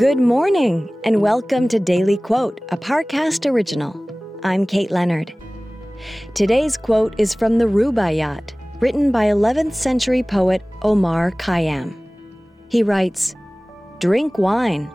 Good morning, and welcome to Daily Quote, a Parcast original. I'm Kate Leonard. Today's quote is from the Rubaiyat, written by 11th century poet Omar Khayyam. He writes Drink wine.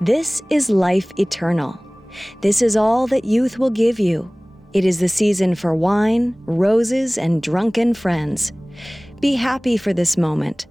This is life eternal. This is all that youth will give you. It is the season for wine, roses, and drunken friends. Be happy for this moment.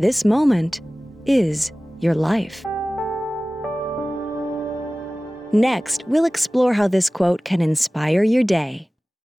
This moment is your life. Next, we'll explore how this quote can inspire your day.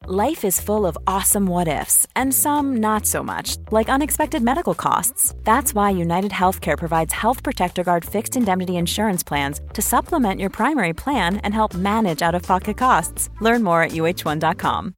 Life is full of awesome what ifs, and some not so much, like unexpected medical costs. That's why United Healthcare provides Health Protector Guard fixed indemnity insurance plans to supplement your primary plan and help manage out of pocket costs. Learn more at uh1.com.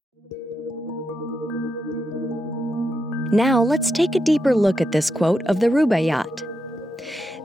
Now, let's take a deeper look at this quote of the Rubaiyat.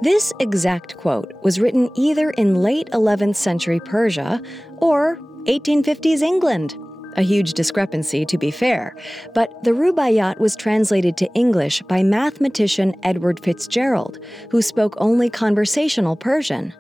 This exact quote was written either in late 11th century Persia or 1850s England. A huge discrepancy, to be fair, but the Rubaiyat was translated to English by mathematician Edward Fitzgerald, who spoke only conversational Persian.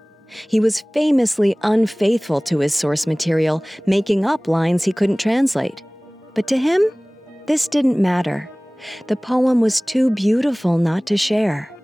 He was famously unfaithful to his source material, making up lines he couldn't translate. But to him, this didn't matter. The poem was too beautiful not to share.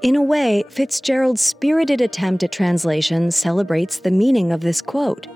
In a way, Fitzgerald's spirited attempt at translation celebrates the meaning of this quote.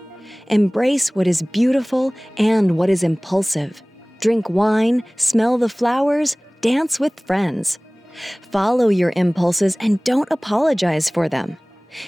Embrace what is beautiful and what is impulsive. Drink wine, smell the flowers, dance with friends. Follow your impulses and don't apologize for them.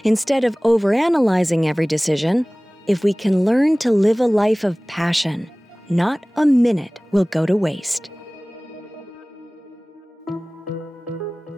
Instead of overanalyzing every decision, if we can learn to live a life of passion, not a minute will go to waste.